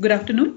Good afternoon.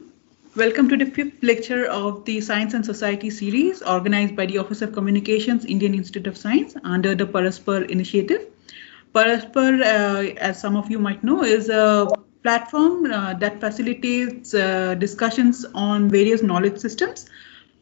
Welcome to the fifth lecture of the Science and Society series organized by the Office of Communications, Indian Institute of Science under the Paraspar initiative. Paraspar, uh, as some of you might know, is a platform uh, that facilitates uh, discussions on various knowledge systems.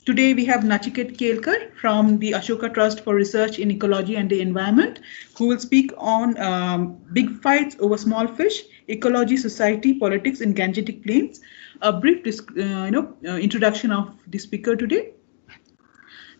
Today we have Nachiket Kelkar from the Ashoka Trust for Research in Ecology and the Environment, who will speak on um, big fights over small fish, ecology, society, politics in Gangetic Plains. A brief uh, you know, uh, introduction of the speaker today.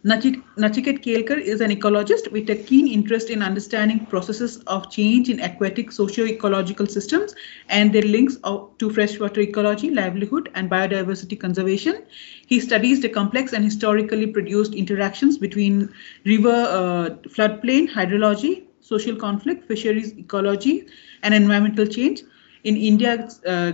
Nachiket Kelkar is an ecologist with a keen interest in understanding processes of change in aquatic socio-ecological systems and their links to freshwater ecology, livelihood, and biodiversity conservation. He studies the complex and historically produced interactions between river uh, floodplain, hydrology, social conflict, fisheries ecology, and environmental change in India's uh,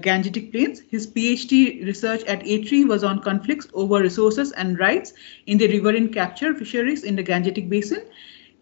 Gangetic Plains. His PhD research at ATREE was on conflicts over resources and rights in the riverine capture fisheries in the Gangetic Basin.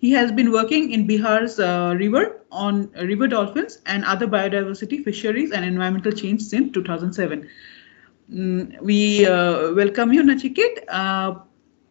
He has been working in Bihar's uh, river on river dolphins and other biodiversity fisheries and environmental change since 2007. Mm, we uh, welcome you, Nachiket. Uh,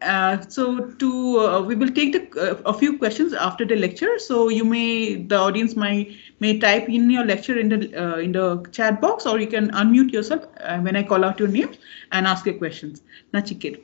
uh, so to uh, we will take the, uh, a few questions after the lecture. So you may the audience may may type in your lecture in the uh, in the chat box, or you can unmute yourself uh, when I call out your name and ask your questions. Nachiket.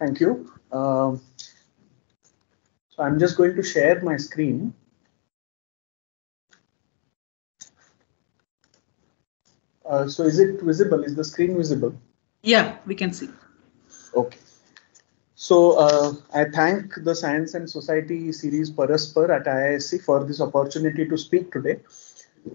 Thank you. Um, so I'm just going to share my screen. so is it visible? Is the screen visible? Yeah, we can see. Okay. So uh, I thank the Science and Society series Paraspar at IISc for this opportunity to speak today.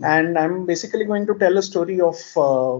And I'm basically going to tell a story of, uh,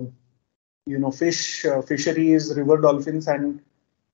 you know, fish, uh, fisheries, river dolphins, and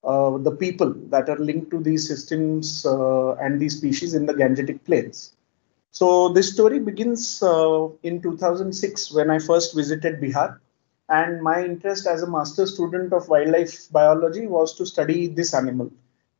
uh, the people that are linked to these systems uh, and these species in the Gangetic Plains. So this story begins uh, in 2006 when I first visited Bihar and my interest as a master student of wildlife biology was to study this animal,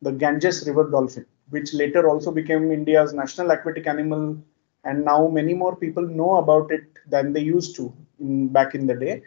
the Ganges river dolphin, which later also became India's national aquatic animal. And now many more people know about it than they used to in, back in the day.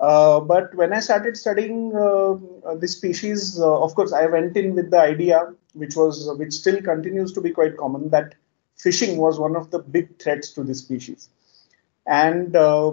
Uh, but when I started studying uh, uh this species, uh, of course, I went in with the idea, which was which still continues to be quite common, that fishing was one of the big threats to this species. And uh,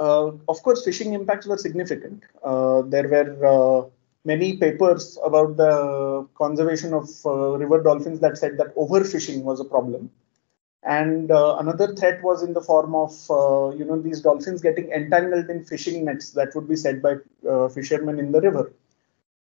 Uh, of course, fishing impacts were significant. Uh, there were uh, many papers about the conservation of uh, river dolphins that said that overfishing was a problem. And uh, another threat was in the form of, you know, these dolphins getting entangled in fishing nets that would be set by fishermen in the river.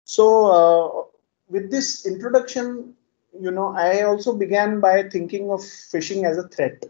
So with this introduction, you know, I also began by thinking of fishing as a threat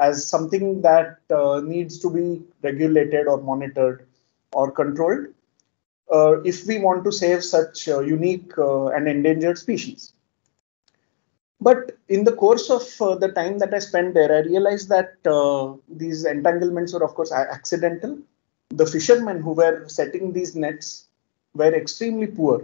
as something that uh, needs to be regulated or monitored or controlled uh, if we want to save such uh, unique uh, and endangered species. But in the course of uh, the time that I spent there, I realized that uh, these entanglements were, of course, accidental. The fishermen who were setting these nets were extremely poor.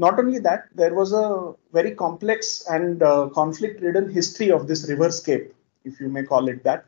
Not only that, there was a very complex and conflict-ridden history of this riverscape if you may call it that.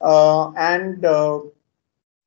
Uh, and uh,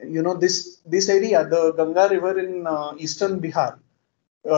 you know this this area, the Ganga River in uh, eastern Bihar,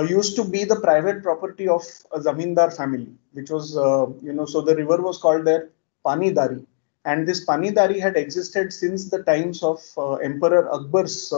used to be the private property of a zamindar family, which was you know so the river was called their Panidari, and this Panidari had existed since the times of Emperor Akbar's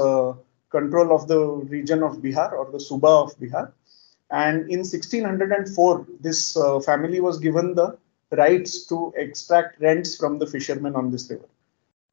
control of the region of Bihar or the Suba of Bihar. And in 1604, this uh, family was given the rights to extract rents from the fishermen on this river.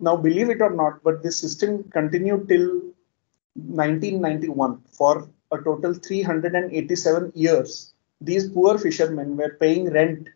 Now, believe it or not, but this system continued till 1991 for a total 387 years. These poor fishermen were paying rent.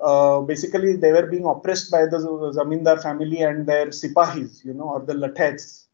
Uh, basically, they were being oppressed by the Zamindar family and their sipahis, you know, or the lathaits,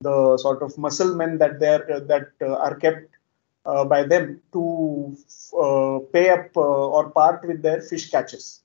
the sort of muscle men that they are, uh, that uh, are kept uh, by them to uh, pay up uh, or part with their fish catches.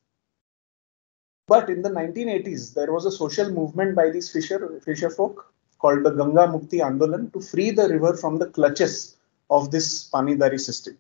But in the 1980s, there was a social movement by these fisher, fisher folk called the Ganga Mukti Andolan to free the river from the clutches of this Panidari system.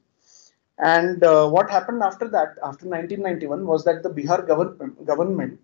And uh, what happened after that, after 1991, was that the Bihar government, government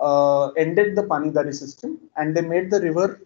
uh, ended the Panidari system and they made the river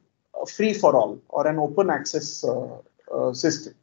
free for all or an open access uh, uh, system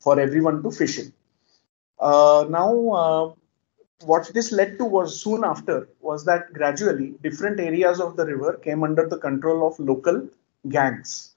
for everyone to fish in. Uh, now, what this led to was soon after was that gradually different areas of the river came under the control of local gangs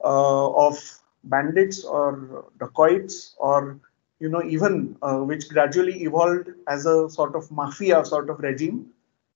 of bandits or dacoits or you know even uh, which gradually evolved as a sort of mafia sort of regime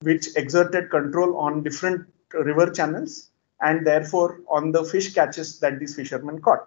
which exerted control on different river channels and therefore on the fish catches that these fishermen caught.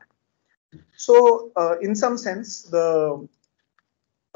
So uh, in some sense, the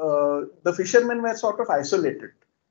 uh, the fishermen were sort of isolated.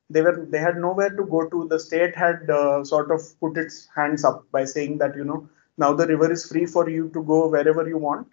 They were they had nowhere to go to. The state had uh, sort of put its hands up by saying that you know now the river is free for you to go wherever you want,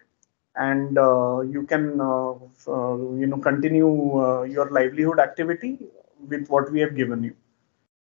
and uh, you can uh, uh, you know continue your livelihood activity with what we have given you.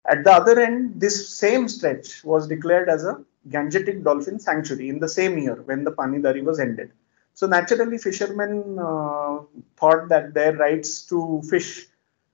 At the other end, this same stretch was declared as a Gangetic dolphin sanctuary in the same year when the Panidari was ended. So naturally, fishermen uh, thought that their rights to fish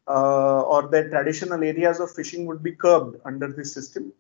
uh, or their traditional areas of fishing would be curbed under this system.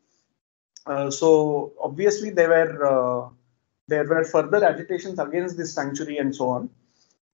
Uh, so obviously, there were uh, there were further agitations against this sanctuary and so on.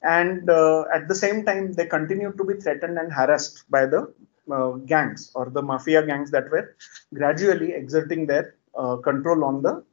And uh, at the same time, they continued to be threatened and harassed by the uh, gangs or the mafia gangs that were gradually exerting their control on the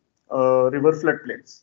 river floodplains.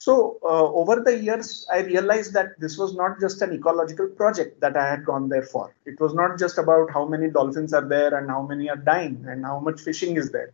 So uh, over the years, I realized that this was not just an ecological project that I had gone there for. It was not just about how many dolphins are there and how many are dying and how much fishing is there.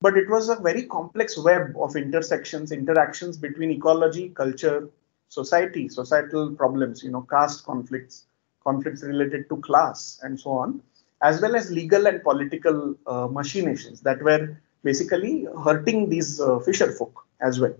But it was a very complex web of intersections, interactions between ecology, culture, society, societal problems, you know, caste conflicts, conflicts related to class and so on, as well as legal and political uh, machinations that were basically hurting these uh, fisher folk as well.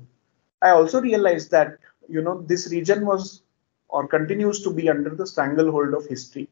I also realized that you know this region was or continues to be under the stranglehold of history,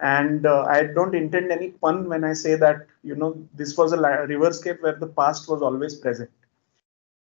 and uh, I don't intend any pun when I say that you know this was a riverscape where the past was always present,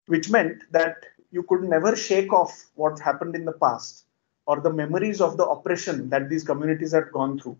which meant that you could never shake off what happened in the past or the memories of the oppression that these communities had gone through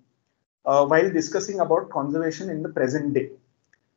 uh, while discussing about conservation in the present day.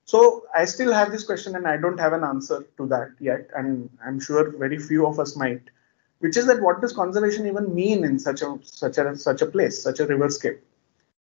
So I still have this question and I don't have an answer to that yet. And I'm sure very few of us might, which is that what does conservation even mean in such a such a such a place, such a riverscape?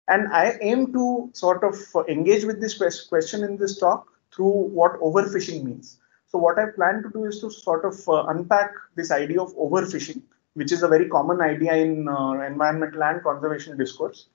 And I aim to sort of engage with this question in this talk through what overfishing means. So what I plan to do is to sort of uh, unpack this idea of overfishing, which is a very common idea in uh, environmental and conservation discourse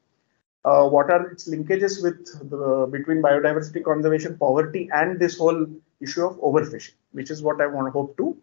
uh, what are its linkages with the, between biodiversity conservation, poverty, and this whole issue of overfishing, which is what I want to hope to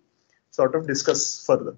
sort of discuss further.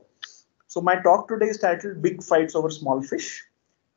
So my talk today is titled Big Fights Over Small Fish.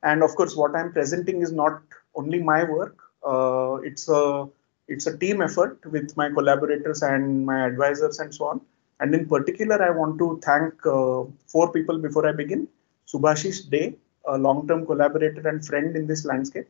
And of course, what I'm presenting is not only my work. Uh, it's a it's a team effort with my collaborators and my advisors and so on. And in particular, I want to thank uh, four people before I begin. Subhashish Dey, a long-term collaborator and friend in this landscape,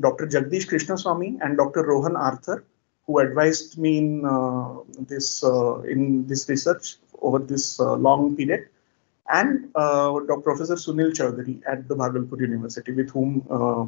Dr. Jagdish Krishnaswamy and Dr. Rohan Arthur, who advised me in uh, this uh, in this research over this uh, long period, and uh, Dr. Professor Sunil Chaudhary at the Bhagalpur University, with whom uh,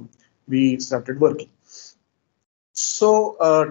we started working. So uh,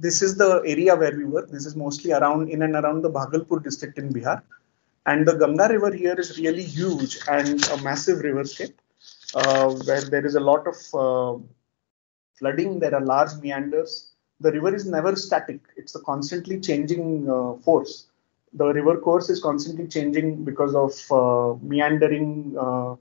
this is the area where we work. This is mostly around in and around the Bhagalpur district in Bihar. And the Ganga River here is really huge and a massive riverscape uh, where there is a lot of uh, flooding. There are large meanders. The river is never static. It's a constantly changing uh, force. The river course is constantly changing because of uh, meandering, uh,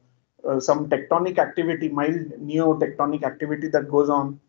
uh, some tectonic activity, mild neo-tectonic activity that goes on,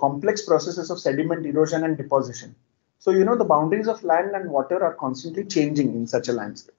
complex processes of sediment erosion and deposition. So, you know, the boundaries of land and water are constantly changing in such a landscape.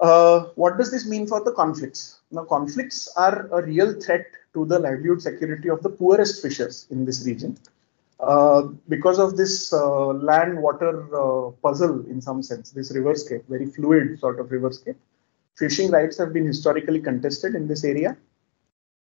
Uh, what does this mean for the conflicts? Now, conflicts are a real threat to the livelihood security of the poorest fishers in this region. Uh, because of this uh, land water uh, puzzle, in some sense, this riverscape, very fluid sort of riverscape, fishing rights have been historically contested in this area.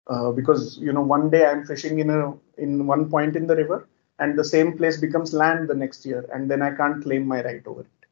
Uh, because you know, one day I'm fishing in a in one point in the river, and the same place becomes land the next year and then I can't claim my right over it.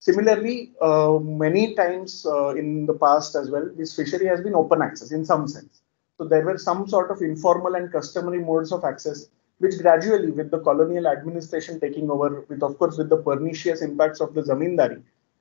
Similarly, uh, many times uh, in the past as well, this fishery has been open access in some sense. So there were some sort of informal and customary modes of access which gradually with the colonial administration taking over with of course with the pernicious impacts of the zamindari,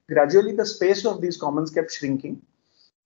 gradually the space of these commons kept shrinking.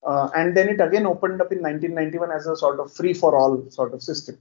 Uh, and then it again opened up in 1991 as a sort of free for all sort of system.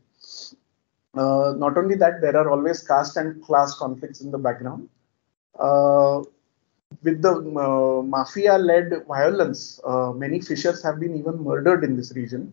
Uh, not only that, there are always caste and class conflicts in the background. Uh, with the uh, mafia led violence, uh, many fishers have been even murdered in this region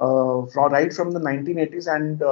uh, from right from the 1980s. And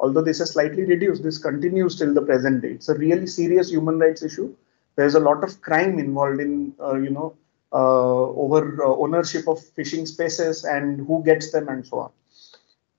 although this has slightly reduced, this continues till the present day. It's a really serious human rights issue. There's a lot of crime involved in, you know, over ownership of fishing spaces and who gets them and so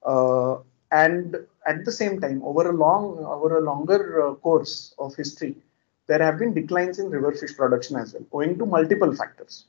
on. And at the same time, over a long, over a longer course of history, there have been declines in river fish production as well, owing to multiple factors.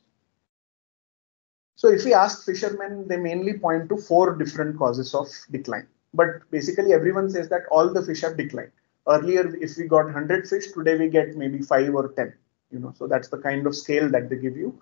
So if we ask fishermen, they mainly point to four different causes of decline. But basically everyone says that all the fish have declined. Earlier, if we got 100 fish, today we get maybe five or 10, you know, so that's the kind of scale that they give you.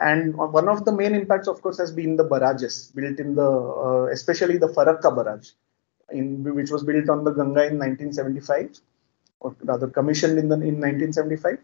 And one of the main impacts, of course, has been the barrages built in the, uh, especially the Farakka barrage, in, which was built on the Ganga in 1975 or rather commissioned in, the, in 1975.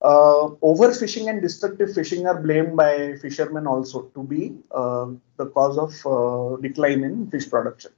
Uh, overfishing and destructive fishing are blamed by fishermen also to be uh, the cause of uh, decline in fish production.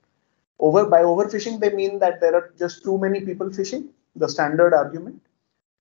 Over by overfishing, they mean that there are just too many people fishing, the standard argument.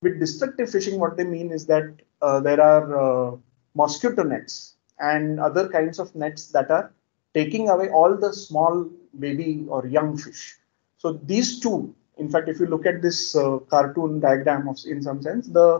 With destructive fishing, what they mean is that uh, there are uh, mosquito nets and other kinds of nets that are taking away all the small baby or young fish. So these two in fact, if you look at this uh, cartoon diagram of, in some sense, the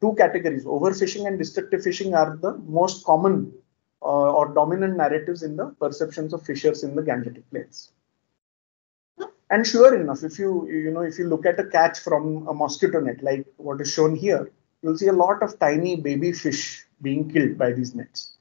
two categories, overfishing and destructive fishing are the most common uh, or dominant narratives in the perceptions of fishers in the Gangetic Plains. And sure enough, if you you know if you look at a catch from a mosquito net like what is shown here, you'll see a lot of tiny baby fish being killed by these nets.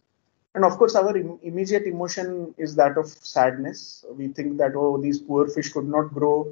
And of course, our Im immediate emotion is that of sadness. We think that oh, these poor fish could not grow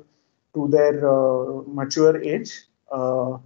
to their uh, mature age. Uh,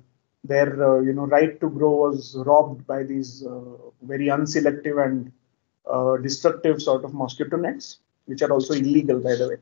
their uh, you know right to grow was robbed by these very unselective and destructive sort of mosquito nets, which are also illegal, by the way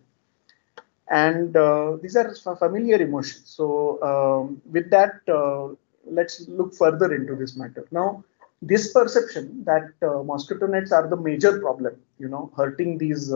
and uh, these are familiar emotions. So um, with that, uh, let's look further into this matter. Now, this perception that uh, mosquito nets are the major problem, you know, hurting these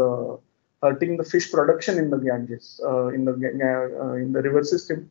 hurting the fish production in the Ganges, uh, in the uh, in the river system,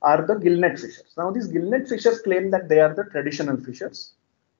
are the gillnet fishers. Now, these gillnet fishers claim that they are the traditional fishers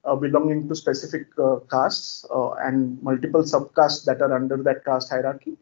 uh, belonging to specific uh, castes uh, and multiple subcastes that are under that caste hierarchy.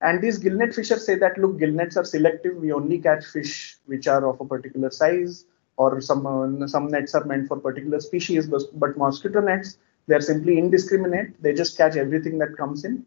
And these gillnet fishers say that, look, gillnets are selective. We only catch fish which are of a particular size, or some uh, some nets are meant for particular species. But, but mosquito nets, they are simply indiscriminate. They just catch everything that comes in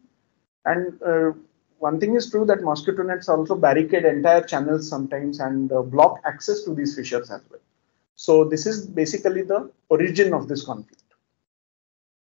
and uh, one thing is true that mosquito nets also barricade entire channels sometimes and uh, block access to these fishers as well. So this is basically the origin of this conflict.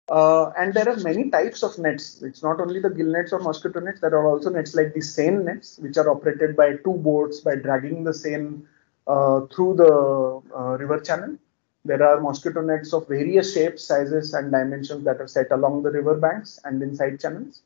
Uh, and there are many types of nets. It's not only the gill nets or mosquito nets. There are also nets like the seine nets, which are operated by two boats by dragging the seine through the uh, river channel. There are mosquito nets of various shapes, sizes, and dimensions that are set along the river banks and inside channels.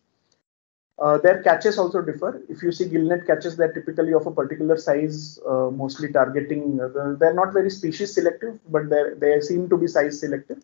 Uh, their catches also differ. If you see gillnet catches, they're typically of a particular size, uh, mostly targeting. Uh, they're not very species selective, but they seem to be size selective.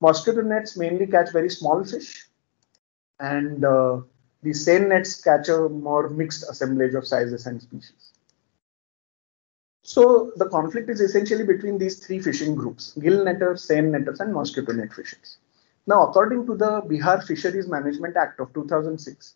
Mosquito nets mainly catch very small fish, and uh, the seine nets catch a more mixed assemblage of sizes and species. So the conflict is essentially between these three fishing groups: gill netters, seine netters, and mosquito net fishers. Now, according to the Bihar Fisheries Management Act of 2006,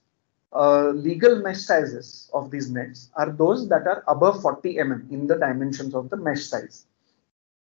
uh, legal mesh sizes of these nets are those that are above 40 mm in the dimensions of the mesh size.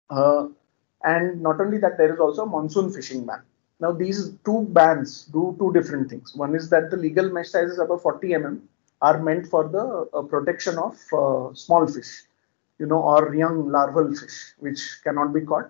Uh, and not only that, there is also a monsoon fishing ban. Now, these two bans do two different things. One is that the legal mesh sizes above 40 mm are meant for the uh, protection of uh, small fish, you know, or young larval fish, which cannot be caught.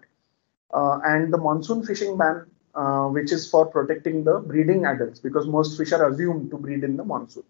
Uh, and the monsoon fishing ban uh, which is for protecting the breeding adults because most fish are assumed to breed in the monsoon.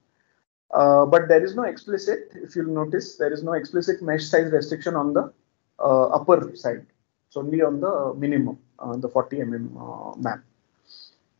Uh, but there is no explicit, if you'll notice, there is no explicit mesh size restriction on the uh, upper side. It's only on the minimum, uh, the 40 mm map.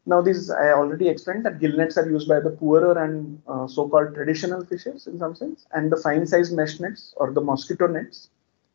Now, these I already explained that gill nets are used by the poorer and uh, so-called traditional fishers in some sense, and the fine-sized mesh nets or the mosquito nets,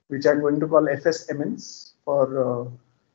which I'm going to call FSMNs for uh,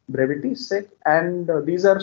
brevity's sake, and uh, these are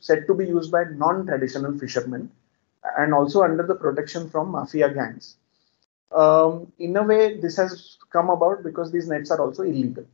said to be used by non-traditional fishermen and also under the protection from mafia gangs. Um, in a way, this has come about because these nets are also illegal.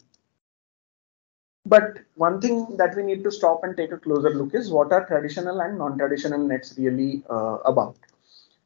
But one thing that we need to stop and take a closer look is what are traditional and non-traditional nets really uh, about.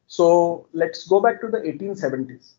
So let's go back to the 1870s.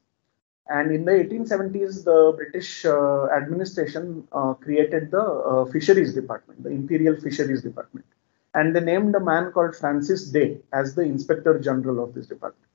And in the 1870s, the British uh, administration uh, created the uh, Fisheries Department, the Imperial Fisheries Department. And they named a man called Francis Day as the Inspector General of this department.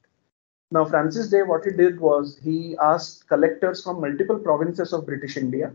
Now, Francis Day, what he did was he asked collectors from multiple provinces of British India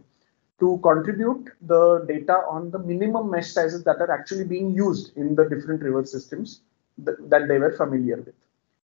to contribute the data on the minimum mesh sizes that are actually being used in the different river systems th that they were familiar with.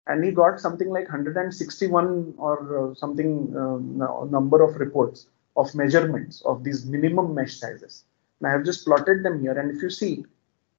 And he got something like 161 or uh, something uh, number of reports of measurements of these minimum mesh sizes. And I have just plotted them here. And if you see,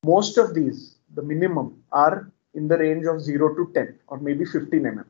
most of these, the minimum, are in the range of 0 to 10 or maybe 15 mm.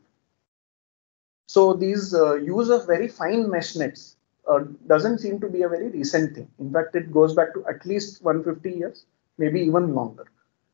So these uh, use of very fine mesh nets uh, doesn't seem to be a very recent thing. In fact, it goes back to at least 150 years, maybe even longer.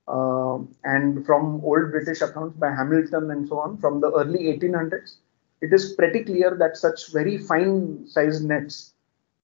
Uh, and from old British accounts by Hamilton and so on, from the early 1800s, it is pretty clear that such very fine sized nets,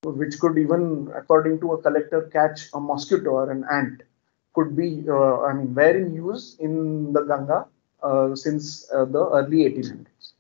which could even, according to a collector, catch a mosquito or an ant, could be, uh, I mean, were in use in the Ganga uh, since uh, the early 1800s.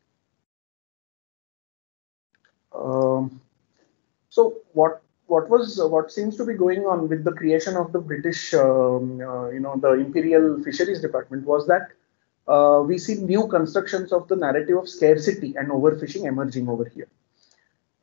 Um, so what what was what seems to be going on with the creation of the British, um, uh, you know, the Imperial Fisheries Department was that uh, we see new constructions of the narrative of scarcity and overfishing emerging over here.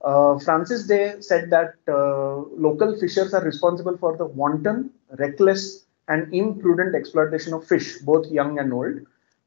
Uh, Francis Day said that uh, local fishers are responsible for the wanton, reckless, and imprudent exploitation of fish, both young and old.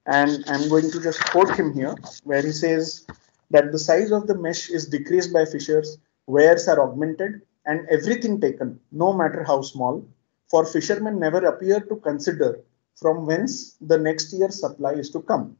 And I'm going to just quote him here, where he says that the size of the mesh is decreased by fishers, wares are augmented, and everything taken, no matter how small, for fishermen never appear to consider from whence the next year's supply is to come.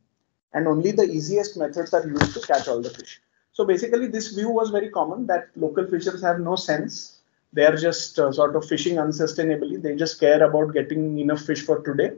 And only the easiest methods are used to catch all the fish. So basically, this view was very common that local fishers have no sense. They are just uh, sort of fishing unsustainably. They just care about getting enough fish for today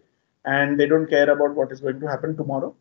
and they don't care about what is going to happen tomorrow.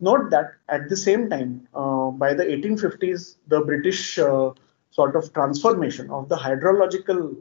Note that at the same time, uh, by the 1850s, the British uh, sort of transformation of the hydrological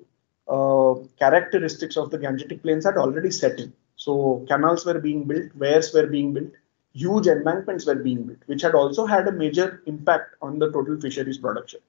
uh, characteristics of the Gangetic Plains had already set in. So canals were being built, weirs were being built, huge embankments were being built, which had also had a major impact on the total fisheries production.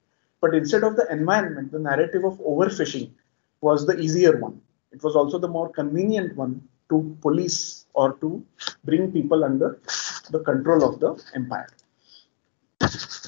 But instead of the environment, the narrative of overfishing was the easier one. It was also the more convenient one to police or to bring people under the control of the empire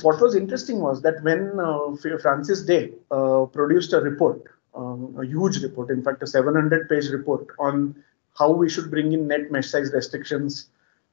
what was interesting was that when uh, Francis Day uh, produced a report, um, a huge report, in fact, a 700 page report on how we should bring in net mesh size restrictions.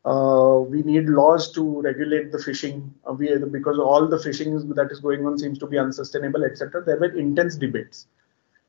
Uh, we need laws to regulate the fishing uh, because all the fishing that is going on seems to be unsustainable, etc. There were intense debates.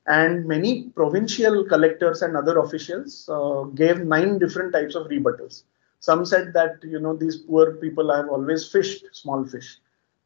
And many provincial collectors and other officials uh, gave nine different types of rebuttals. Some said that you know these poor people have always fished small fish.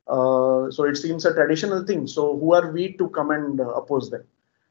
Uh, so it seems a traditional thing. So who are we to come and uh, oppose them?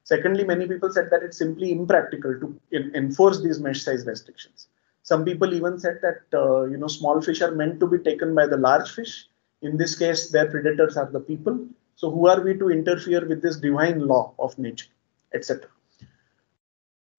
Secondly, many people said that it's simply impractical to in, enforce these mesh size restrictions. Some people even said that uh, you know small fish are meant to be taken by the large fish. In this case, their predators are the people. So who are we to interfere with this divine law of nature, etc.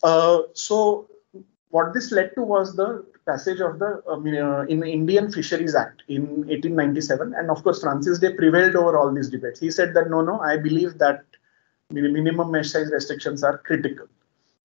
Uh, so what this led to was the passage of the um, uh, in Indian Fisheries Act in 1897, and of course Francis Day prevailed over all these debates. He said that no, no, I believe that minimum mesh size restrictions are critical,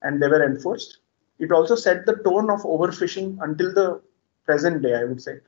and they were enforced. It also set the tone of overfishing until the present day, I would say.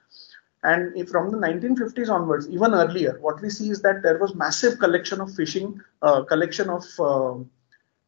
And from the 1950s onwards, even earlier, what we see is that there was massive collection of fishing, uh, collection of uh,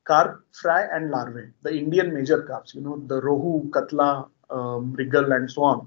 carp fry and larvae, the Indian major carps, you know, the rohu, katla, um, and so on.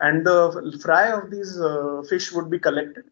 And the fry of these uh, fish would be collected.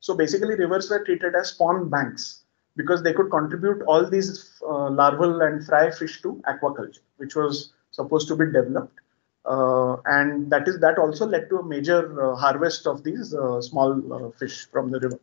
So basically rivers were treated as spawn banks because they could contribute all these uh, larval and fry fish to aquaculture, which was supposed to be developed. Uh, and that is that also led to a major uh, harvest of these uh, small uh, fish from the river.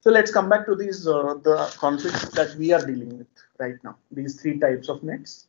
So let's come back to these the conflicts that we are dealing with right now. These three types of nets,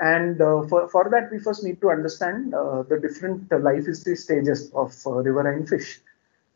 and uh, for for that we first need to understand the different life history stages of riverine fish.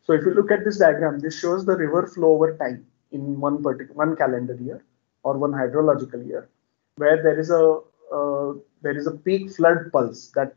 So if you look at this diagram, this shows the river flow over time in one particular one calendar year or one hydrological year, where there is a uh, there is a peak flood pulse that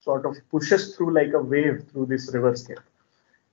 sort of pushes through like a wave through this riverscape.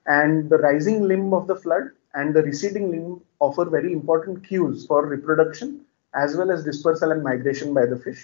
And the rising limb of the flood and the receding limb offer very important cues for reproduction as well as dispersal and migration by the fish.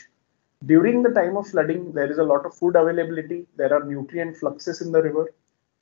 During the time of flooding, there is a lot of food availability. There are nutrient fluxes in the river.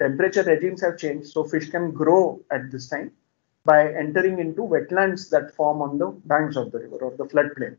Temperature regimes have changed, so fish can grow at this time by entering into wetlands that form on the banks of the river or the floodplain.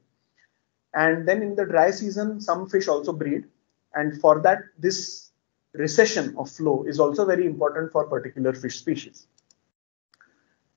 And then in the dry season, some fish also breed. And for that, this recession of flow is also very important for particular fish species.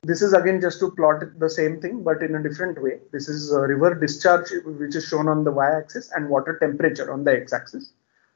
This is again just to plot the same thing, but in a different way. This is river discharge, which is shown on the y-axis and water temperature on the x-axis.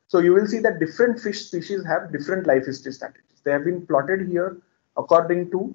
So you will see that different fish species have different life history strategies. They have been plotted here according to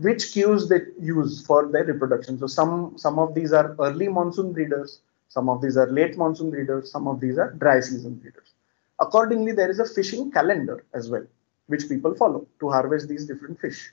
which cues they use for their reproduction. So some, some of these are early monsoon breeders, some of these are late monsoon breeders, some of these are dry season breeders. Accordingly, there is a fishing calendar as well, which people follow to harvest these different fish.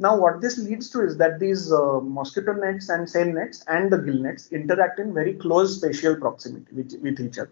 Now, what this leads to is that these uh, mosquito nets and seine nets and the gill nets interact in very close spatial proximity with, with each other.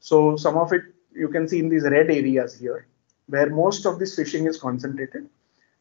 So some of it you can see in these red areas here, where most of this fishing is concentrated.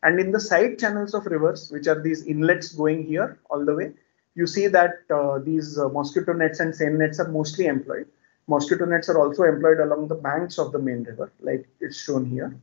And in the side channels of rivers, which are these inlets going here all the way, you see that uh, these uh, mosquito nets and seine nets are mostly employed. Mosquito nets are also employed along the banks of the main river, like it's shown here.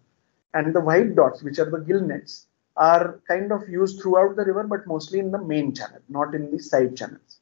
And the white dots, which are the gill nets, are kind of used throughout the river, but mostly in the main channel, not in the side channels.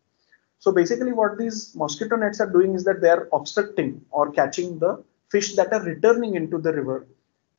So basically what these mosquito nets are doing is that they are obstructing or catching the fish that are returning into the river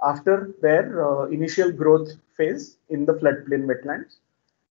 after their uh, initial growth phase in the floodplain wetlands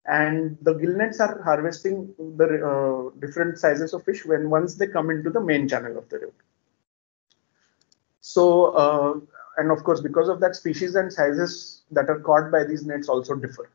and the gill nets are harvesting the uh, different sizes of fish when once they come into the main channel of the river. So, uh, and of course, because of that, species and sizes that are caught by these nets also differ.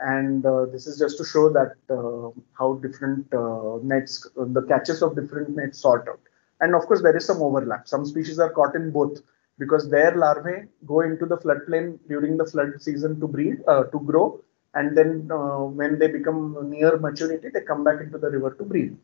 And uh, this is just to show that uh, how different uh, nets, the catches of different nets sort out. And of course, there is some overlap. Some species are caught in both because their larvae go into the floodplain during the flood season to breed, uh, to grow, and then uh, when they become near maturity, they come back into the river to breed.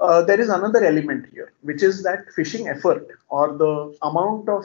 Uh, there is another element here, which is that fishing effort or the amount of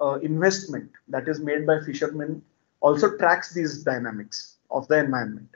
uh, investment that is made by fishermen also tracks these dynamics of the environment.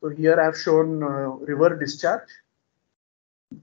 So here I have shown uh, river discharge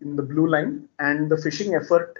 in the blue line and the fishing effort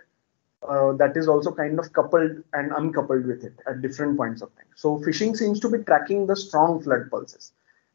uh, that is also kind of coupled and uncoupled with it at different points of time. So fishing seems to be tracking the strong flood pulses,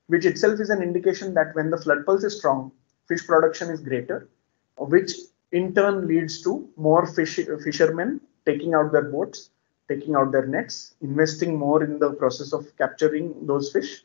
which itself is an indication that when the flood pulse is strong, fish production is greater, which in turn leads to more fish, fishermen taking out their boats, taking out their nets, investing more in the process of capturing those fish.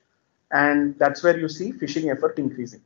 And that's where you see fishing effort increasing.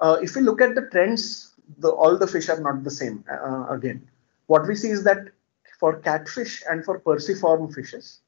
Uh, if we look at the trends the all the fish are not the same uh, again. What we see is that for catfish and for perciform fishes,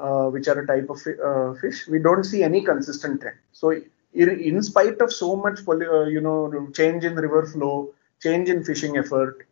uh, which are a type of uh, fish, we don't see any consistent trend. So in, spite of so much, uh, you know, change in river flow, change in fishing effort,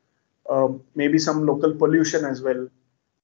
um, maybe some local pollution as well,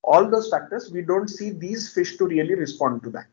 all those factors, we don't see these fish to really respond to that.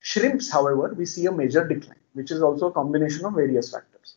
Shrimps, however, we see a major decline, which is also a combination of various factors.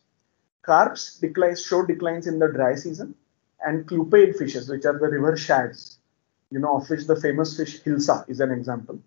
Carps declines, show declines in the dry season and clupeid fishes, which are the river shads, you know, of which the famous fish Hilsa is an example.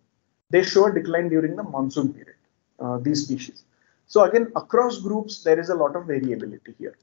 They show a decline during the monsoon period, uh, these species. So again, across groups, there is a lot of variability here.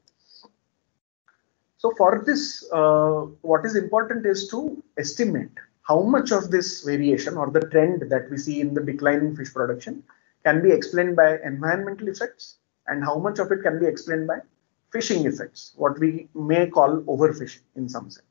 So for this, uh, what is important is to estimate how much of this variation or the trend that we see in the decline in fish production can be explained by environmental effects and how much of it can be explained by fishing effects, what we may call overfishing in some sense.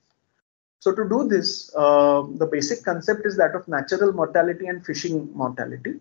So to do this, uh, the basic concept is that of natural mortality and fishing mortality.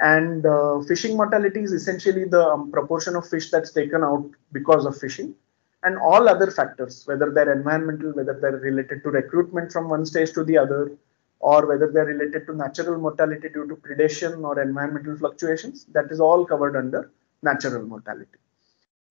And uh, fishing mortality is essentially the um, proportion of fish that's taken out because of fishing and all other factors, whether they're environmental, whether they're related to recruitment from one stage to the other, or whether they're related to natural mortality due to predation or environmental fluctuations, that is all covered under natural mortality.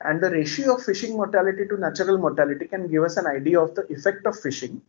And the ratio of fishing mortality to natural mortality can give us an idea of the effect of fishing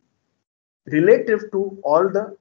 relative to all the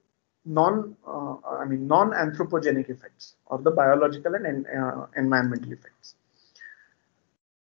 non, uh, I mean, non-anthropogenic effects or the biological and uh, environmental effects.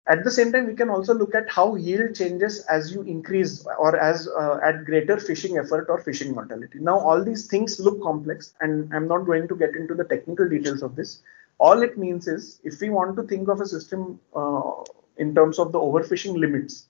At the same time, we can also look at how yield changes as you increase or as uh, at greater fishing effort or fishing mortality. Now, all these things look complex and I'm not going to get into the technical details of this. All it means is if we want to think of a system uh, in terms of the overfishing limits,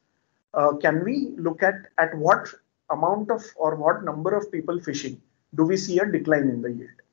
uh, can we look at at what amount of or what number of people fishing do we see a decline in the yield?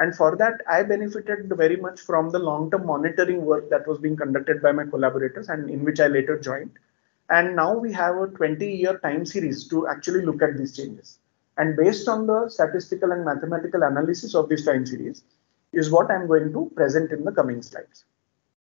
And for that, I benefited very much from the long-term monitoring work that was being conducted by my collaborators and in which I later joined. And now we have a 20-year time series to actually look at these changes. And based on the statistical and mathematical analysis of this time series is what I'm going to present in the coming slides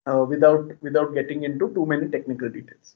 uh, without, without getting into too many technical details.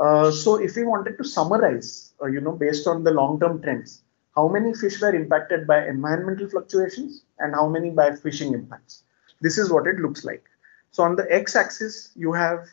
Uh, so if we wanted to summarize, uh, you know, based on the long-term trends, how many fish were impacted by environmental fluctuations and how many by fishing impacts. This is what it looks like. So on the x-axis, you have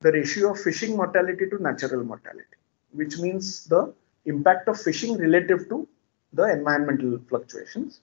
the ratio of fishing mortality to natural mortality, which means the impact of fishing relative to the environmental fluctuations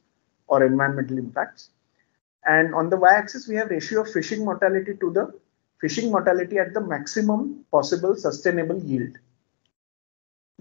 or environmental impacts. And on the y-axis, we have ratio of fishing mortality to the fishing mortality at the maximum possible sustainable yield.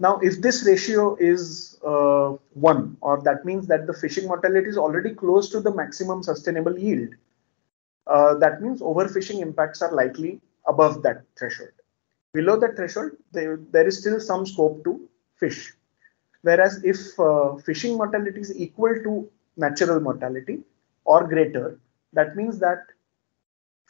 Now, if this ratio is uh, 1, or that means that the fishing mortality is already close to the maximum sustainable yield, uh, that means overfishing impacts are likely above that threshold. Below that threshold, there, there is still some scope to fish. Whereas if uh, fishing mortality is equal to natural mortality or greater, that means that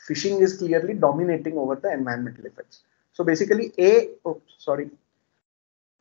fishing is clearly dominating over the environmental effects. So basically A, oh, sorry,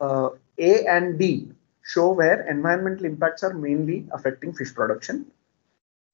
uh, A and D show where environmental impacts are mainly affecting fish production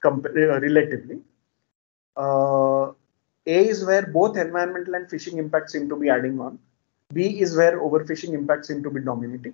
uh, relatively. Uh, A is where both environmental and fishing impacts seem to be adding on. B is where overfishing impacts seem to be dominating.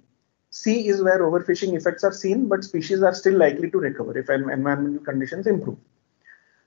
C is where overfishing effects are seen, but species are still likely to recover if environmental conditions improve.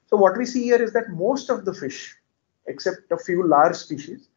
So what we see here is that most of the fish, except a few large species,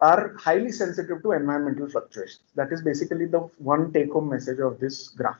are highly sensitive to environmental fluctuations. That is basically the one take-home message of this graph.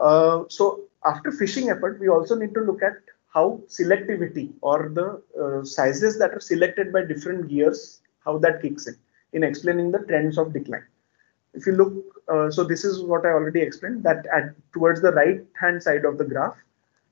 Uh, so after fishing effort, we also need to look at how selectivity or the uh, sizes that are selected by different gears, how that kicks in, in explaining the trends of decline. If you look, uh, so this is what I already explained, that at towards the right hand side of the graph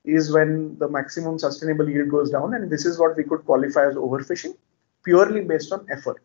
is when the maximum sustainable yield goes down, and this is what we could qualify as overfishing purely based on effort.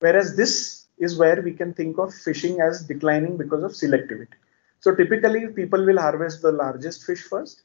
Whereas this is where we can think of fishing as declining because of selectivity. So typically people will harvest the largest fish first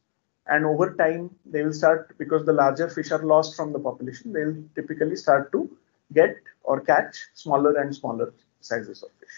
and over time they will start because the larger fish are lost from the population they'll typically start to get or catch smaller and smaller sizes of fish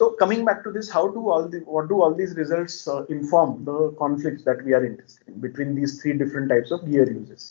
so coming back to this how do all the what do all these results uh, inform the conflicts that we are interested in between these three different types of gear uses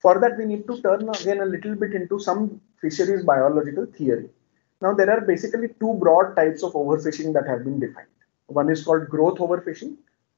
for that, we need to turn again a little bit into some fisheries biological theory. Now, there are basically two broad types of overfishing that have been defined. One is called growth overfishing,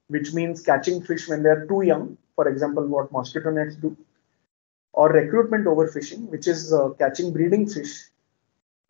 which means catching fish when they are too young, for example, what mosquito nets do, or recruitment overfishing, which is uh, catching breeding fish,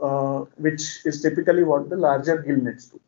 uh, which is typically what the larger gill nets do.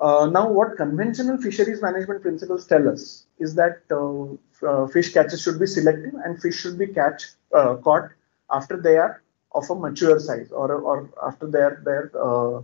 Uh, now, what conventional fisheries management principles tell us is that uh, uh, fish catches should be selective and fish should be catch uh, caught after they are of a mature size or, or after they are there uh,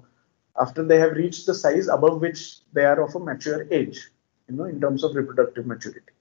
after they have reached the size above which they are of a mature age, you know, in terms of reproductive maturity.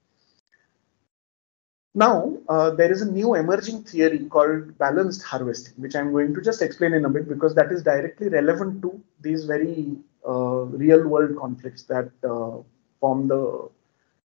Now, uh, there is a new emerging theory called balanced harvesting, which I'm going to just explain in a bit because that is directly relevant to these very uh, real world conflicts that uh, form the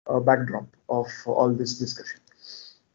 uh, backdrop of all this discussion.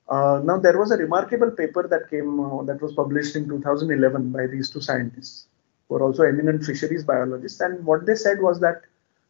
Uh, now, there was a remarkable paper that came uh, that was published in 2011 by these two scientists. who are also eminent fisheries biologists. And what they said was that,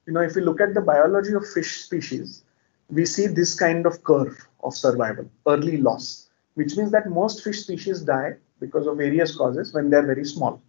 you know, if we look at the biology of fish species, we see this kind of curve of survival, early loss, which means that most fish species die because of various causes when they're very small.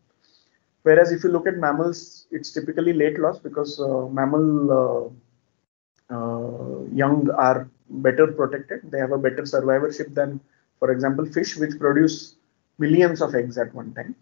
Whereas if you look at mammals, it's typically late loss because uh, mammal uh, uh, young are better protected. They have a better survivorship than, for example, fish, which produce millions of eggs at one time.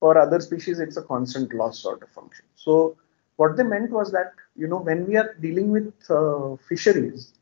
For other species, it's a constant loss sort of function. So what they meant was that, you know, when we are dealing with uh, fisheries,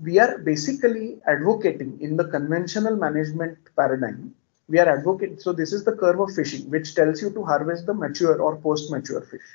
we are basically advocating in the conventional management paradigm. We are advocating. So this is the curve of fishing, which tells you to harvest the mature or post-mature fish.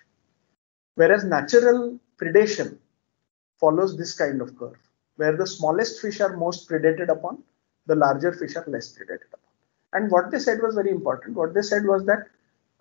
Whereas natural predation follows this kind of curve, where the smallest fish are most predated upon, the larger fish are less predated upon. And what they said was very important. What they said was that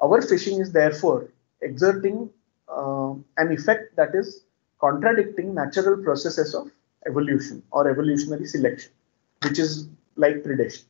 our fishing is therefore exerting uh, an effect that is contradicting natural processes of evolution or evolutionary selection, which is like predation.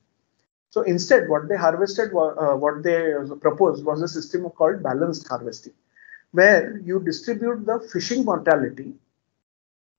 So instead, what they harvested, uh, what they proposed was a system called balanced harvesting, where you distribute the fishing mortality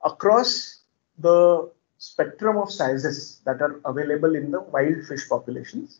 across the spectrum of sizes that are available in the wild fish populations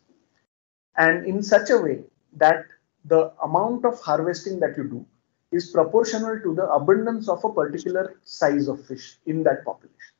and in such a way that the amount of harvesting that you do is proportional to the abundance of a particular size of fish in that population,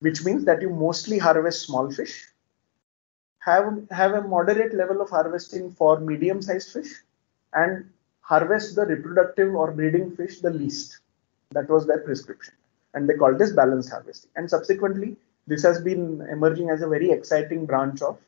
which means that you mostly harvest small fish, have, have a moderate level of harvesting for medium-sized fish, and harvest the reproductive or breeding fish the least. That was their prescription. And they called this balanced harvesting. And subsequently, this has been emerging as a very exciting branch of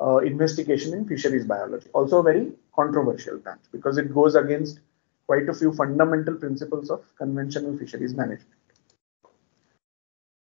uh, investigation in fisheries biology. Also a very controversial branch because it goes against quite a few fundamental principles of conventional fisheries management.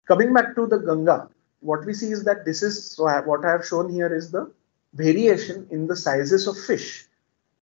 Coming back to the Ganga, what we see is that this is so I, what I have shown here is the variation in the sizes of fish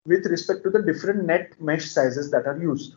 with respect to the different net mesh sizes that are used.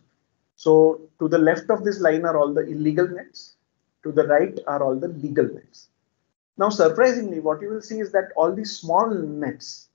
So to the left of this line are all the illegal nets, to the right are all the legal nets. Now, surprisingly, what you will see is that all these small nets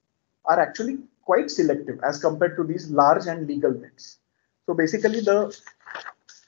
are actually quite selective as compared to these large and legal nets. So basically the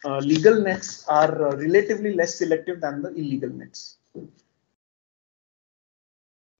uh, legal nets are uh, relatively less selective than the illegal nets.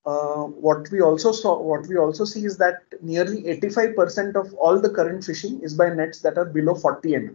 Uh, what we also saw, what we also see is that nearly 85% of all the current fishing is by nets that are below 40 mm,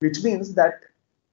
which means that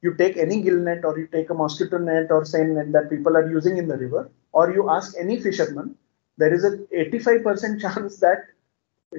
you take any gill net or you take a mosquito net or seine net that people are using in the river, or you ask any fisherman, there is a 85% chance that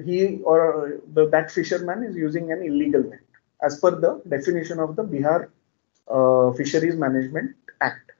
he or the, that fisherman is using an illegal net as per the definition of the Bihar uh, Fisheries Management Act.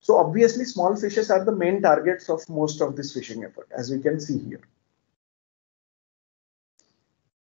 So obviously small fishes are the main targets of most of this fishing effort, as we can see here.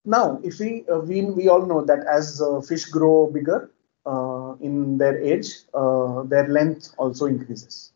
Now, if we, uh, we, we all know that as uh, fish grow bigger uh, in their age, uh, their length also increases.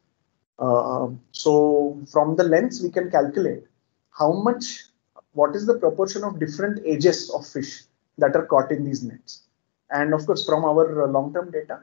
Uh, so from the length, we can calculate how much, what is the proportion of different ages of fish that are caught in these nets. And of course, from our uh, long-term data,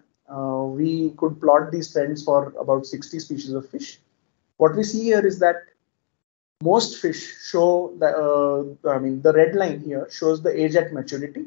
we could plot these trends for about 60 species of fish. What we see here is that most fish show the, uh, I mean, the red line here shows the age at maturity.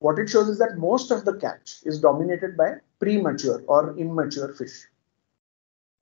What it shows is that most of the catch is dominated by premature or immature fish.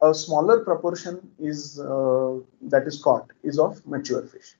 A smaller proportion is uh, that is caught is of mature fish.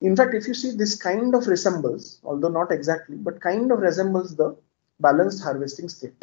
In fact, if you see this kind of resembles, although not exactly, but kind of resembles the balanced harvesting state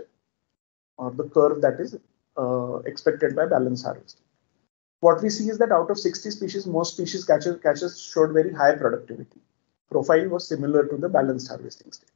or the curve that is uh, expected by balanced harvesting what we see is that out of 60 species, most species catches, catches showed very high productivity. Profile was similar to the balanced harvesting state.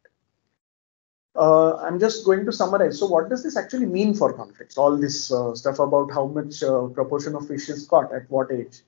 Uh, I'm just going to summarize. So what does this actually mean for conflicts? All this uh, stuff about how much uh, proportion of fish is caught at what age.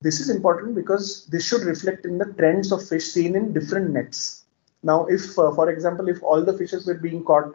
This is important because this should reflect in the trends of fish seen in different nets. Now, if, uh, for example, if all the fishes were being caught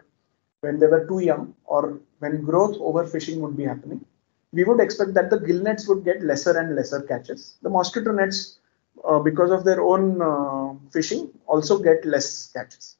when they were too young or when growth overfishing would be happening, we would expect that the gill nets would get lesser and lesser catches. The mosquito nets, uh, because of their own uh, fishing, also get less catches.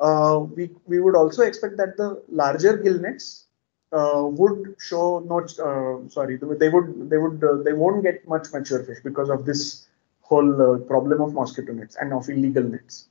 Uh, we, we would also expect that the larger gill nets uh, would show no, uh, sorry, they would, they would, uh, they won't get much mature fish because of this whole uh, problem of mosquito nets and of illegal nets.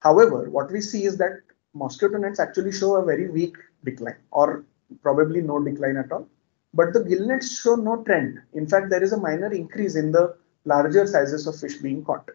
However, what we see is that mosquito nets actually show a very weak decline or probably no decline at all. But the gill nets show no trend. In fact, there is a minor increase in the larger sizes of fish being caught.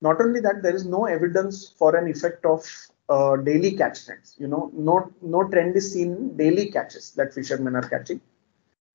Not only that, there is no evidence for an effect of uh, daily catch trends. You know, no, no trend is seen in daily catches that fishermen are catching.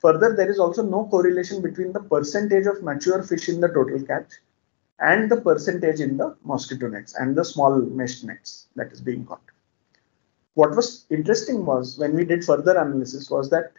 Further, there is also no correlation between the percentage of mature fish in the total catch and the percentage in the mosquito nets and the small mesh nets that is being caught. What was interesting was when we did further analysis was that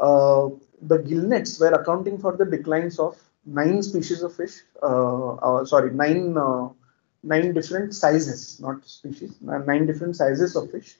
uh, the gill nets were accounting for the declines of nine species of fish, uh, uh, sorry, nine uh, nine different sizes, not species, nine different sizes of fish.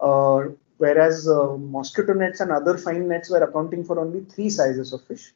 Uh, whereas uh, mosquito nets and other fine nets were accounting for only three sizes of fish,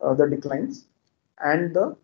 uh, the declines. And the,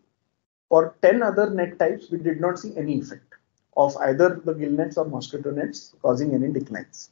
for 10 other net types, we did not see any effect of either the gill nets or mosquito nets causing any declines.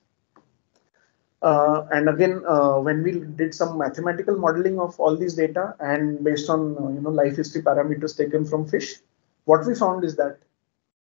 Uh, and again, uh, when we did some mathematical modeling of all these data and based on uh, you know life history parameters taken from fish, what we found is that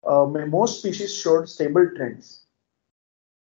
uh, most species showed stable trends,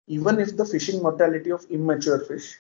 even if the fishing mortality of immature fish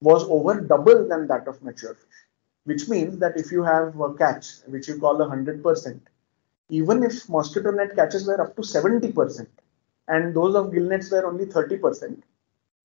was over double than that of mature fish, which means that if you have a catch, which you call a hundred percent, even if mosquito net catches were up to 70% and those of gill nets were only 30%,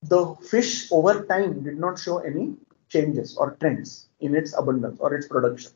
the fish over time did not show any changes or trends in its abundance or its production.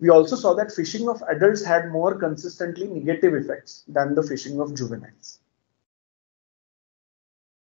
We also saw that fishing of adults had more consistently negative effects than the fishing of juveniles.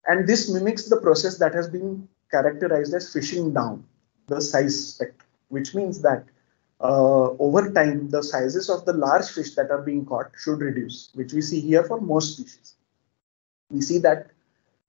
And this mimics the process that has been characterized as fishing down the size spectrum, which means that uh, over time, the sizes of the large fish that are being caught should reduce, which we see here for most species. We see that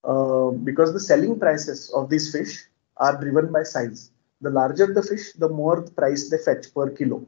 uh, because the selling prices of these fish are driven by size. The larger the fish, the more price they fetch per kilo.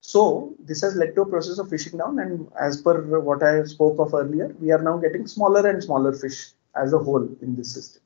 So this has led to a process of fishing down and as per what I spoke of earlier, we are now getting smaller and smaller fish as a whole in this system.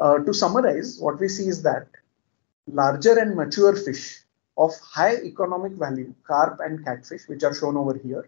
Uh, to summarize, what we see is that larger and mature fish of high economic value, carp and catfish, which are shown over here,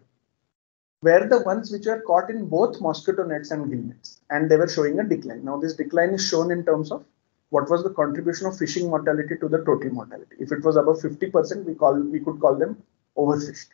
were the ones which were caught in both mosquito nets and gill nets, and they were showing a decline. Now, this decline is shown in terms of what was the contribution of fishing mortality to the total mortality. If it was above 50%, we call we could call them overfished.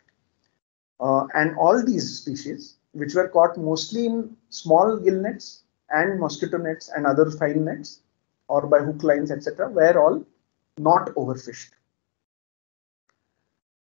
Uh, and all these species, which were caught mostly in small gill nets and mosquito nets and other fine nets, or by hook lines, etc., were all not overfished.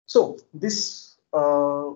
So this uh,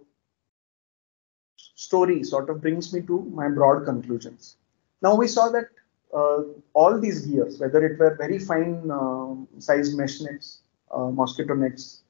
story sort of brings me to my broad conclusions. Now we saw that uh, all these gears, whether it were very fine uh, size mesh nets, uh, mosquito nets,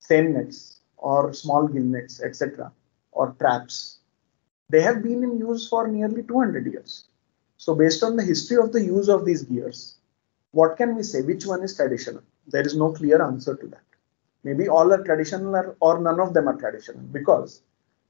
seine nets, or small gill nets, etc., or traps, they have been in use for nearly 200 years. So based on the history of the use of these gears, what can we say? Which one is traditional? There is no clear answer to that. Maybe all are traditional or none of them are traditional because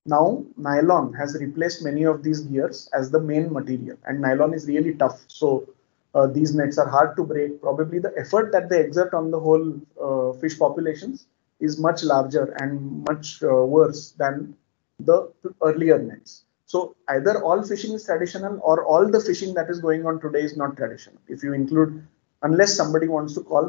now nylon has replaced many of these gears as the main material and nylon is really tough. So uh, these nets are hard to break. Probably the effort that they exert on the whole uh, fish populations is much larger and much uh, worse than the earlier nets. So either all fishing is traditional or all the fishing that is going on today is not traditional. If you include unless somebody wants to call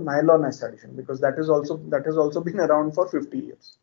nylon as tradition because that is also that has also been around for 50 years.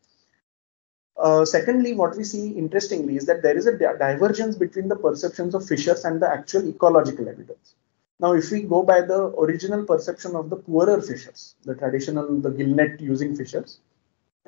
Uh, secondly, what we see interestingly is that there is a di divergence between the perceptions of fishers and the actual ecological evidence. Now, if we go by the original perception of the poorer fishers, the traditional, the gill net using fishers,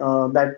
uh, that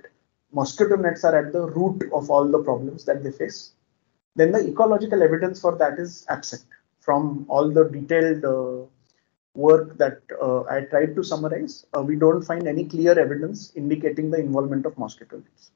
mosquito nets are at the root of all the problems that they face, then the ecological evidence for that is absent from all the detailed uh, work that uh, I tried to summarize, uh, we don't find any clear evidence indicating the involvement of mosquito nets.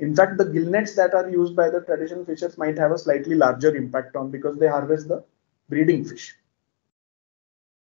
In fact, the gill nets that are used by the traditional fishers might have a slightly larger impact on because they harvest the breeding fish.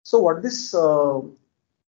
So what this, uh,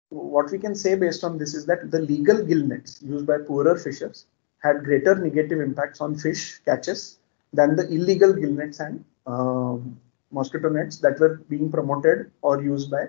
what we can say based on this is that the legal gill nets used by poorer fishers had greater negative impacts on fish catches than the illegal gill nets and um, mosquito nets that were being promoted or used by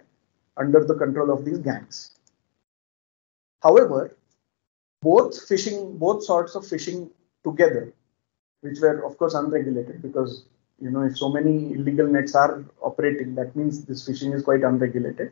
under the control of these gangs. However, both fishing, both sorts of fishing together, which were of course unregulated because you know if so many illegal nets are operating, that means this fishing is quite unregulated.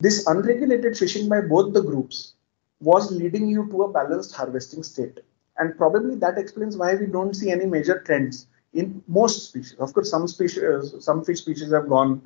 This unregulated fishing by both the groups was leading you to a balanced harvesting state. And probably that explains why we don't see any major trends in most species. Of course, some species, some fish species have gone,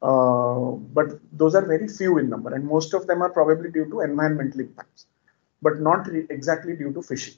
uh, but those are very few in number, and most of them are probably due to environmental impacts, but not exactly due to fishing.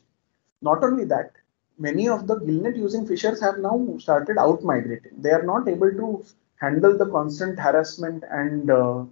Not only that, many of the gillnet using fishers have now started out migrating. They are not able to handle the constant harassment and uh,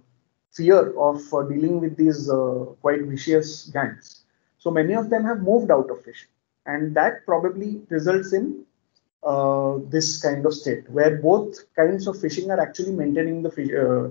fear of uh, dealing with these uh, quite vicious gangs. So many of them have moved out of fishing, and that probably results in uh, this kind of state where both kinds of fishing are actually maintaining the fish, uh,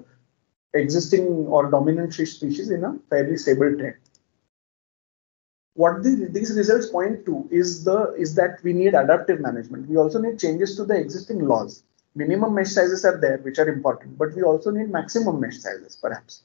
existing or dominant fish species in a fairly stable trend. What the, these results point to is the is that we need adaptive management. We also need changes to the existing laws minimum mesh sizes are there, which are important, but we also need maximum mesh sizes, perhaps.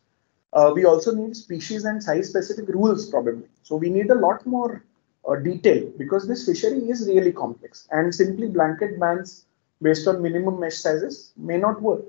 Uh, we also need species and size specific rules, probably. So we need a lot more uh, detail because this fishery is really complex and simply blanket bans based on minimum mesh sizes may not work.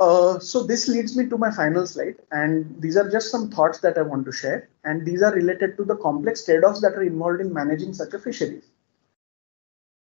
Uh, so this leads me to my final slide and these are just some thoughts that I want to share and these are related to the complex trade-offs that are involved in managing such a fisheries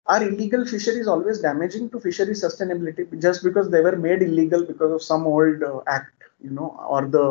are illegal fisheries always damaging to fishery sustainability just because they were made illegal because of some old uh, act, you know, or the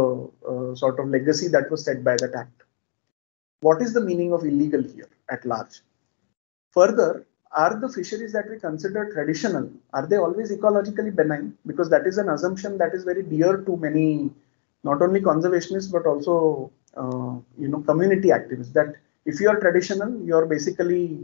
uh, sort of legacy that was set by that act? What is the meaning of illegal here at large? Further, are the fisheries that we consider traditional, are they always ecologically benign? Because that is an assumption that is very dear to many, not only conservationists, but also, uh, you know, community activists that if you are traditional, you're basically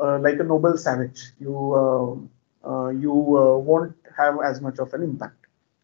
uh, like a noble savage. You uh, uh, you won't have as much of an impact.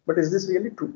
But is this really true?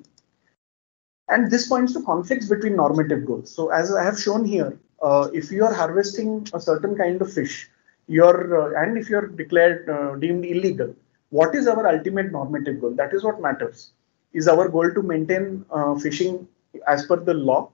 And this points to conflicts between normative goals. So as I have shown here, uh, if you are harvesting a certain kind of fish, you're uh, and if you're declared uh, deemed illegal, what is our ultimate normative goal? That is what matters. Is our goal to maintain fishing as per the law?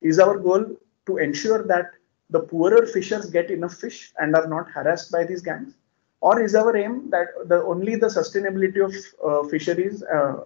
Is our goal to ensure that the poorer fishers get enough fish and are not harassed by these gangs? Or is our aim that the only the sustainability of uh, fisheries uh,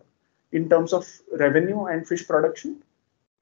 in terms of revenue and fish production,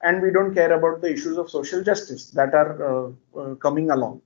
and we don't care about the issues of social justice that are uh, uh coming along?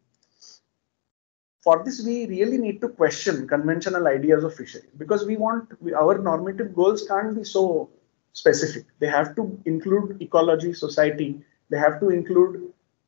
For this, we really need to question conventional ideas of fishery because we want we, our normative goals can't be so specific. They have to include ecology, society. They have to include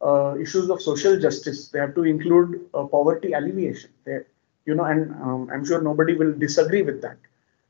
uh, issues of social justice. They have to include uh, poverty alleviation. They, you know, and um, I'm sure nobody will disagree with that.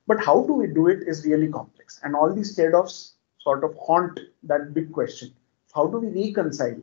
But how do we do it is really complex, and all these trade-offs sort of haunt that big question: How do we reconcile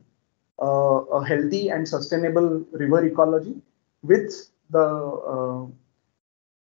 uh, a healthy and sustainable river ecology with the uh,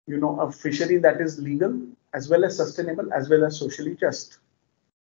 you know a fishery that is legal as well as sustainable as well as socially just?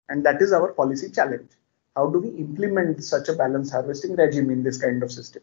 And that is our policy challenge how do we implement such a balanced harvesting regime in this kind of system?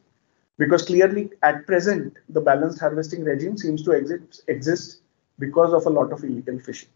Because clearly at present, the balanced harvesting regime seems to exist, exist because of a lot of illegal fishing.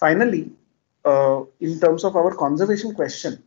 Finally, uh, in terms of our conservation question,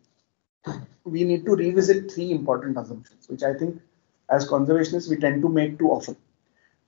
we need to revisit three important assumptions, which I think as conservationists we tend to make too often.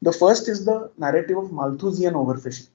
The first is the narrative of Malthusian overfishing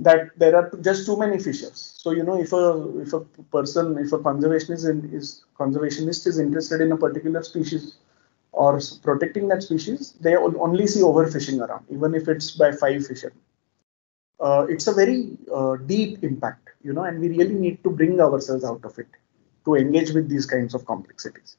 that there are just too many fishers. So you know, if a if a person, if a conservationist is, is conservationist is interested in a particular species or protecting that species, they only see overfishing around, even if it's by five fishermen. Uh, it's a very uh, deep impact, you know, and we really need to bring ourselves out of it to engage with these kinds of complexities.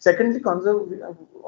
Secondly,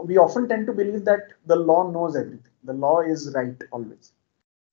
we often tend to believe that the law knows everything. The law is right always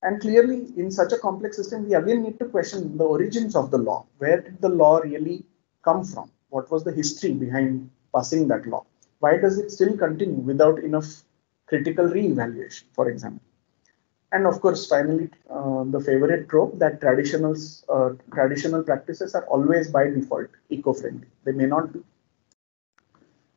and clearly, in such a complex system, we again need to question the origins of the law. Where did the law really come from? What was the history behind passing that law? Why does it still continue without enough critical re-evaluation, for example? And of course, finally, uh, the favorite trope that traditional uh, traditional practices are always by default eco-friendly. They may not be.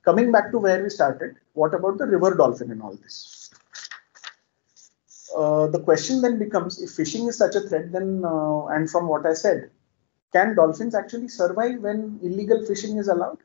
Coming back to where we started, what about the river dolphin in all this? Uh, the question then becomes if fishing is such a threat, then uh, and from what I said, can dolphins actually survive when illegal fishing is allowed?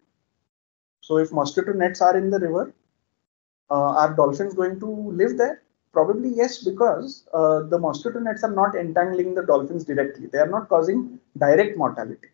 So if mosquito nets are in the river, uh, are dolphins going to live there? Probably yes, because uh, the mosquito nets are not entangling the dolphins directly. They are not causing direct mortality.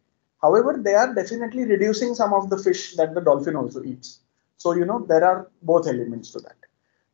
However, they are definitely reducing some of the fish that the dolphin also eats. So, you know, there are both elements to that.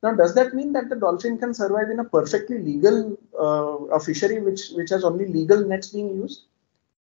Now, does that mean that the dolphin can survive in a perfectly legal uh, a fishery which, which has only legal nets being used?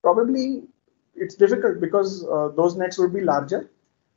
Probably it's difficult because uh, those nets would be larger.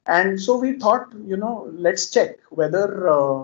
And so we thought, you know, let's check whether, uh,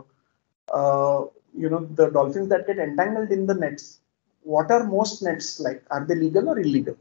uh, you know, the dolphins that get entangled in the nets, what are most nets like? Are they legal or illegal?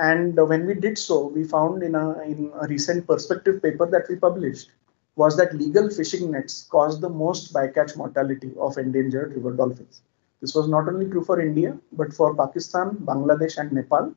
And when we did so, we found in a, in a recent perspective paper that we published was that legal fishing nets caused the most bycatch mortality of endangered river dolphins. This was not only true for India, but for Pakistan, Bangladesh, and Nepal,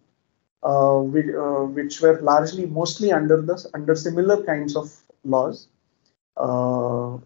uh, which, uh, which, were largely mostly under the under similar kinds of laws uh,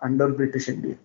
under British India.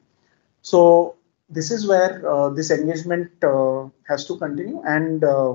So this is where uh, this engagement uh, has to continue. And uh,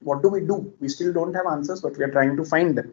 what do we do? We still don't have answers, but we are trying to find them.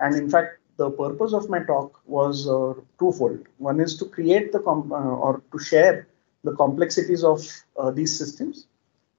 And in fact, the purpose of my talk was uh, twofold. One is to create the uh, or to share the complexities of uh, these systems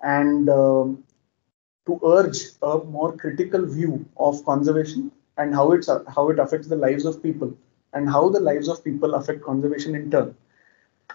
and um, to urge a more critical view of conservation and how it's how it affects the lives of people and how the lives of people affect conservation in turn.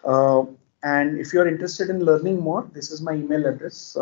Uh, and if you're interested in learning more, this is my email address.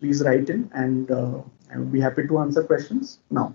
Please write in and uh, I will be happy to answer questions now.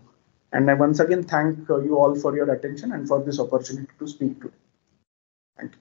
And I once again thank uh, you all for your attention and for this opportunity to speak today. Thank you.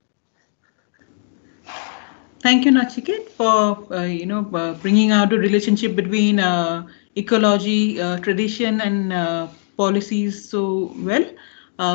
Thank you, Nachiket, for uh, you know uh, bringing out the relationship between uh, ecology, uh, tradition, and policies so well.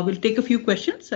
we'll take a few questions.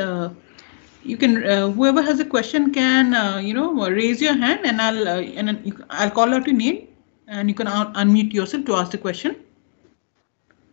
you can whoever has a question can you know raise your hand, and I'll and I'll call out your name, and you can un unmute yourself to ask the question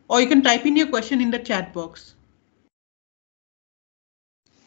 or you can type in your question in the chat box.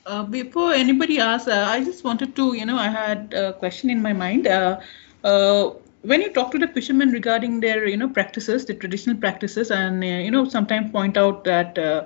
Uh, before anybody asks, uh, I just wanted to, you know, I had a question in my mind. Uh, uh when you talk to the fishermen regarding their, you know, practices, the traditional practices, and, uh, you know, sometimes point out that uh,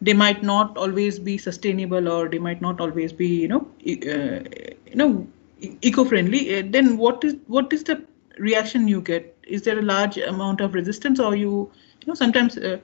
they might not always be sustainable or they might not always be, you know, you know, eco-friendly, then what is what is the reaction you get? Is there a large amount of resistance or you you know sometimes uh,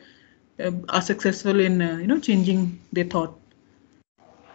uh, are successful in uh, you know changing their thought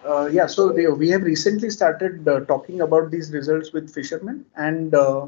uh, yeah, so they, we have recently started uh, talking about these results with fishermen, and uh,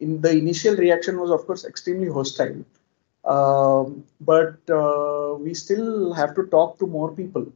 in the initial reaction was of course extremely hostile. Um, but we still have to talk to more people.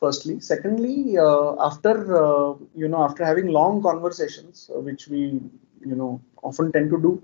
Firstly, secondly, after you know after having long conversations, which we you know often tend to do,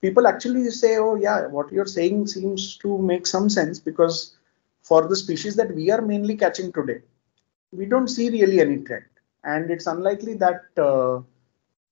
people actually say, oh yeah, what you're saying seems to make some sense because for the species that we are mainly catching today, we don't see really any trend. And it's unlikely that uh,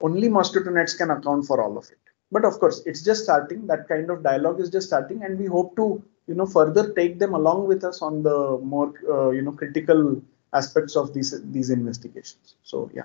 only mosquito nets can account for all of it. But of course, it's just starting. That kind of dialogue is just starting, and we hope to, you know, further take them along with us on the more, uh, you know, critical aspects of these these investigations. So yeah.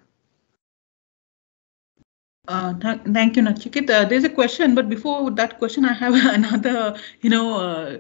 Uh, th thank you, Nachiket. Uh, there's a question, but before that question, I have another, you know, uh,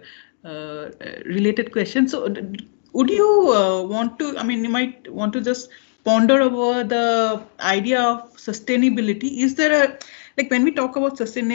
uh related question. So, would you uh, want to? I mean, you might want to just ponder over the idea of sustainability. Is there a like when we talk about sustain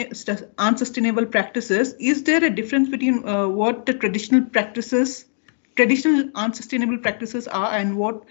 unsustainable practices? Is there a difference between uh, what the traditional practices, traditional unsustainable practices are, and what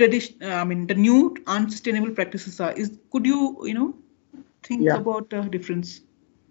tradition uh, i mean the new unsustainable practices are is could you you know think yeah. about the difference?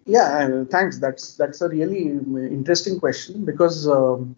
Yeah thanks. That's that's a really interesting question because um,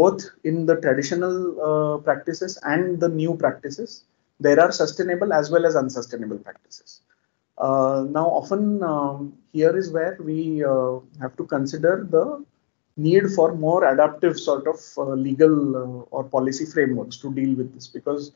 both in the traditional uh, practices and the new practices there are sustainable as well as unsustainable practices. Uh, now often um, here is where we uh, have to consider the need for more adaptive sort of uh, legal uh, or policy frameworks to deal with this because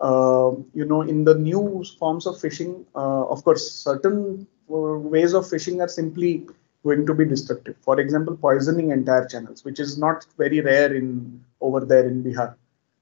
uh, you know in the new forms of fishing uh, of course certain ways of fishing are simply going to be destructive. For example poisoning entire channels which is not very rare in over there in bihar.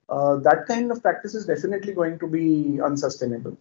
Uh, that kind of practice is definitely going to be unsustainable.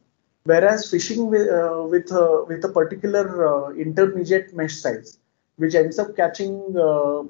Whereas fishing with uh, with, with a particular intermediate mesh size, which ends up catching uh,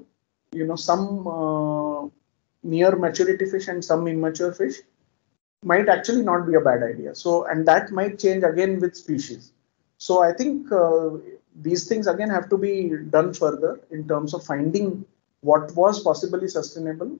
you know some uh, near maturity fish and some immature fish, might actually not be a bad idea. So and that might change again with species. So I think uh, these things again have to be done further in terms of finding what was possibly sustainable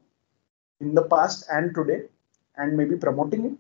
in the past and today and maybe promoting it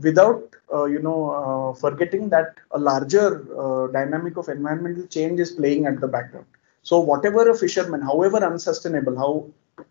without uh, you know uh, forgetting that a larger uh, dynamic of environmental change is playing at the background so whatever a fisherman however unsustainable how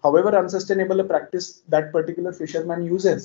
however unsustainable a practice that particular fisherman uses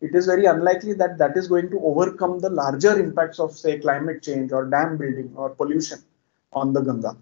it is very unlikely that that is going to overcome the larger impacts of say climate change or dam building or pollution on the ganga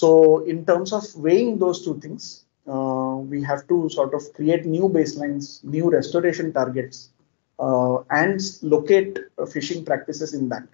so in terms of weighing those two things uh, we have to sort of create new baselines new restoration targets uh, and locate fishing practices in that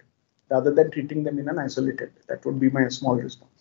rather than treating them in an isolated. That would be my small response.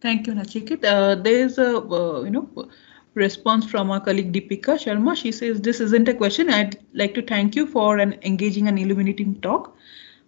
Thank you, Nachiket. Uh, there is a uh, you know response from our colleague Deepika Sharma. She says this isn't a question. I'd like to thank you for an engaging and illuminating talk.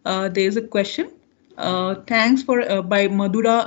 Uh, there is a question. Uh, thanks for by Madhura.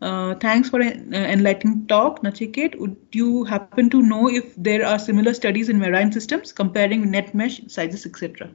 Uh, thanks for an uh, enlightening talk, Nachiket. Would you happen to know if there are similar studies in marine systems comparing net mesh sizes, etc.?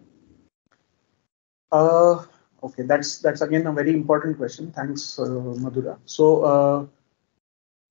Uh, okay, that's that's again a very important question. Thanks, uh, Madhura. So uh,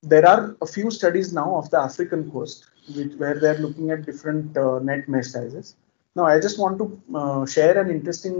there are a few studies now of the African coast, which, where they're looking at different uh, net mesh sizes. Now, I just want to share an interesting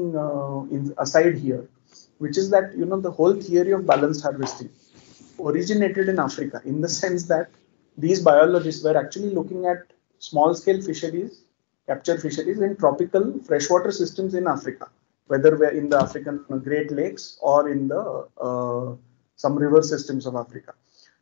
in, aside here, which is that you know the whole theory of balanced harvesting originated in Africa in the sense that these biologists were actually looking at small scale fisheries, capture fisheries in tropical freshwater systems in Africa, whether we're in the African Great Lakes or in the uh, some river systems of Africa.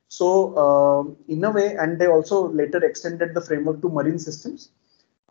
So uh, in a way, and they also later extended the framework to marine systems.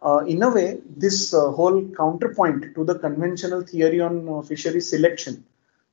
Uh, in a way, this uh, whole counterpoint to the conventional theory on uh, fishery selection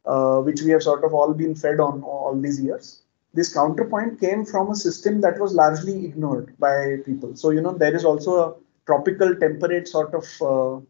uh, which we have sort of all been fed on all these years. This counterpoint came from a system that was largely ignored by people. So, you know, there is also a tropical temperate sort of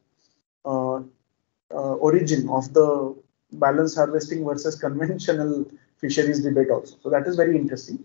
uh, origin of the balance harvesting versus conventional fisheries debate also. So that is very interesting.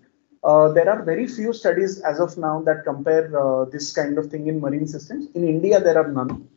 Uh, there are very few studies as of now that compare uh, this kind of thing in marine systems. In India, there are none.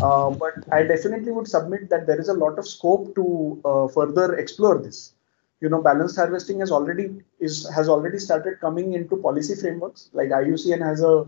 Uh, but I definitely would submit that there is a lot of scope to uh, further explore this. You know, balanced harvesting has already is has already started coming into policy frameworks. Like IUCN has a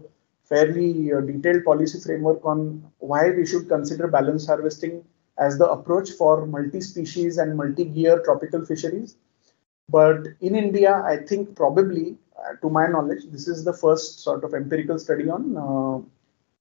fairly uh, detailed policy framework on why we should consider balanced harvesting as the approach for multi-species and multi-gear tropical fisheries. But in India, I think probably, uh, to my knowledge, this is the first sort of empirical study on uh,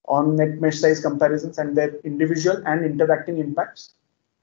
on net mesh size comparisons and their individual and interacting impacts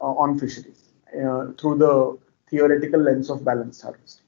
uh, on fisheries uh, through the theoretical lens of balanced harvesting.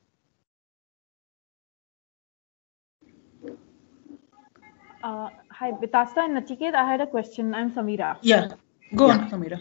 Uh, hi, Vitasta and Nachiket. I had a question. I'm Samira. Yeah, go yeah. on, Samira.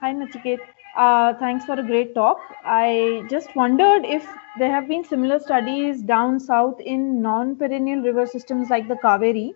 Hi, Nachiket. Uh, thanks for a great talk. I just wondered if there have been similar studies down south in non-perennial river systems like the Kaveri,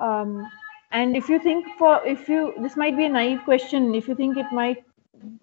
um, and if you think for if you this might be a naive question. If you think it might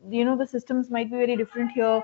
you know the systems might be very different here.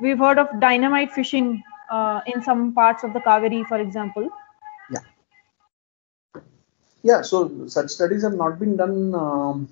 We've heard of dynamite fishing uh, in some parts of the kaveri for example. Yeah. Yeah so such studies have not been done um,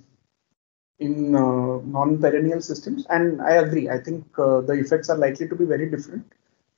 in uh, non-perennial systems and i agree i think uh, the effects are likely to be very different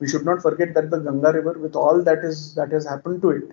we should not forget that the ganga river with all that is that has happened to it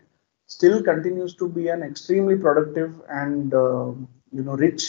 still continues to be an extremely productive and uh, you know rich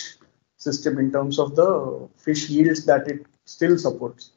system in terms of the fish yields that it still supports.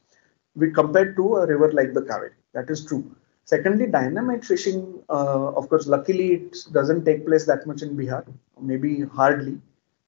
We compared to a river like the Kaveri, that is true. Secondly, dynamite fishing, uh, of course, luckily it doesn't take place that much in Bihar, maybe hardly.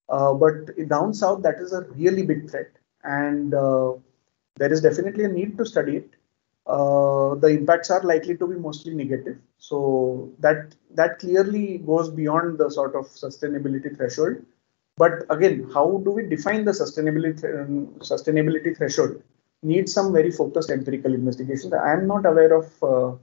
Uh, but down south, that is a really big threat, and uh, there is definitely a need to study it. Uh, the impacts are likely to be mostly negative. So that that clearly goes beyond the sort of sustainability threshold. But again, how do we define the sustainability um, sustainability threshold? Needs some very focused empirical investigation. I am not aware of uh,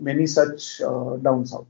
many such uh, down south.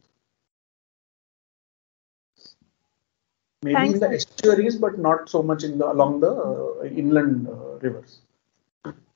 Maybe Thanks, in the estuaries, but not so much in the along the uh, inland uh, rivers.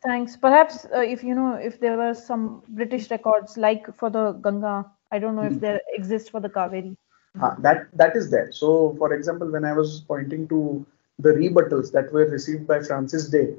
Thanks. Perhaps uh, if you know if there were some British records like for the Ganga, I don't know if Hmm. there exists for the Kaveri. Ah, that that is there. So, for example, when I was pointing to the rebuttals that were received by Francis Day,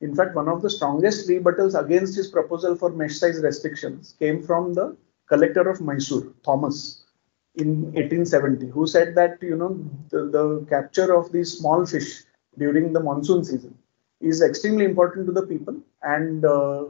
in fact, one of the strongest rebuttals against his proposal for mesh size restrictions came from the collector of Mysore, Thomas, in 1870, who said that you know the, the capture of these small fish during the monsoon season is extremely important to the people and uh,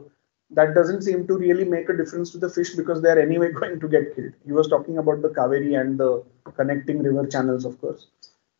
that doesn't seem to really make a difference to the fish because they are anyway going to get killed. He was talking about the Kaveri and the connecting river channels, of course,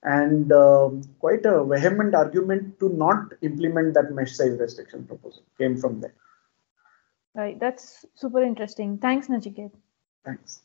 and um quite a vehement argument to not implement that mesh size restriction proposal came from there. Right. That's super interesting. Thanks, Nachiket. Thanks.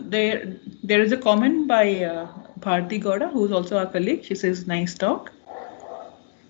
There, there is a comment by uh, Bharti Gowda, who's also our colleague. She says, nice talk.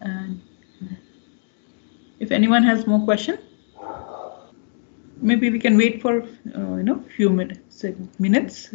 And if anyone has more question, maybe we can wait for, uh, you know, few minutes, minutes.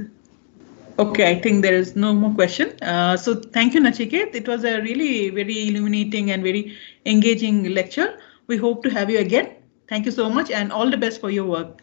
Okay, I think there is no more question. Uh, so thank you, Nachiket. It was a really very illuminating and very engaging lecture. We hope to have you again. Thank you so much and all the best for your work.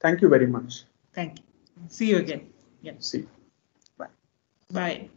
Thank you very much. Thank you. See you again. Yeah. See. Bye.